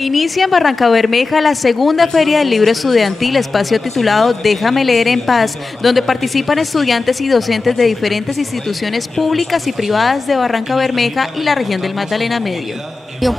Inicia en Barranca Bermeja la segunda Feria del Libro Estudiantil, espacio titulado Déjame leer en paz, donde participan estudiantes y docentes de diferentes instituciones públicas y privadas de Barranca Bermeja y la región del Magdalena Medio.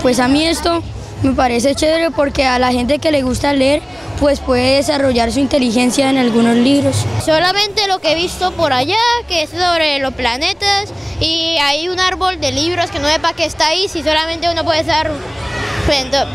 Pues a mí esto me parece chévere porque a la gente que le gusta leer pues puede desarrollar su inteligencia en algunos libros. Solamente lo que he visto por allá, que es sobre los planetas y hay un árbol de libros que no sé para qué está ahí, si solamente uno puede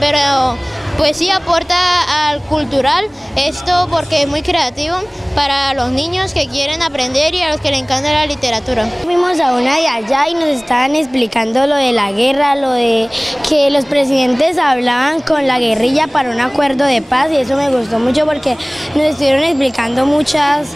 pero pues sí aporta al cultural esto porque es muy creativo para los niños que quieren aprender y a los que les encanta la literatura. Fuimos a una de allá y nos estaban explicando lo de la guerra, lo de que los presidentes hablaban con la guerrilla para un acuerdo de paz y eso me gustó mucho porque nos estuvieron explicando muchas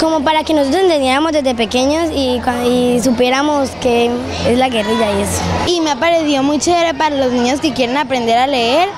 como para que nosotros entendiéramos desde pequeños y, y, supiéramos qué es la guerrilla y eso. Y me ha parecido muy chévere para los niños que quieren aprender a leer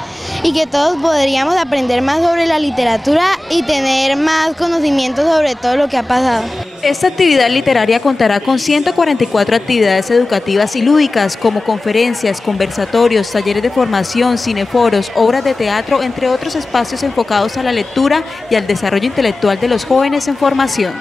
y que todos podríamos aprender más sobre la literatura y tener más conocimiento sobre todo lo que ha pasado. Esta actividad literaria contará con 144 actividades educativas y lúdicas como conferencias, conversatorios, talleres de formación, cineforos, obras de teatro, entre otros espacios enfocados a la lectura y al desarrollo intelectual de los jóvenes en formación.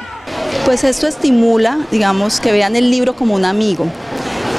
Pues esto estimula, digamos, que vean el libro como un amigo,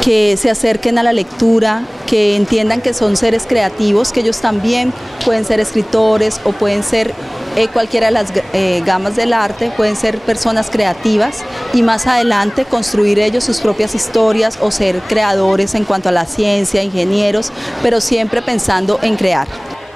que se acerquen a la lectura, que entiendan que son seres creativos, que ellos también pueden ser escritores o pueden ser eh, cualquiera de las eh, gamas del arte, pueden ser personas creativas y más adelante construir ellos sus propias historias o ser creadores en cuanto a la ciencia, ingenieros, pero siempre pensando en crear.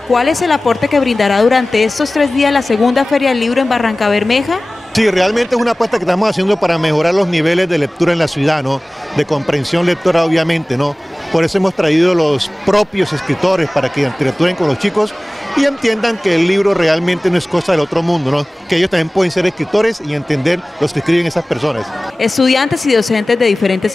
¿Cuál es el aporte que brindará durante estos tres días la segunda Feria del Libro en Barranca Bermeja? Sí, realmente es una apuesta que estamos haciendo para mejorar los niveles de lectura en la ciudad, ¿no? De comprensión lectora, obviamente, ¿no? Por eso hemos traído los propios escritores para que interactúen con los chicos y entiendan que el libro realmente no es cosa del otro mundo, ¿no? que ellos también pueden ser escritores y entender los que escriben esas personas. Estudiantes y docentes de diferentes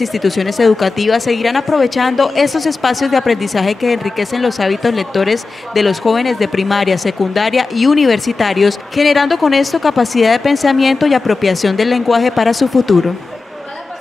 instituciones educativas seguirán aprovechando estos espacios de aprendizaje que enriquecen los hábitos lectores de los jóvenes de primaria, secundaria y universitarios, generando con esto capacidad de pensamiento y apropiación del lenguaje para su futuro.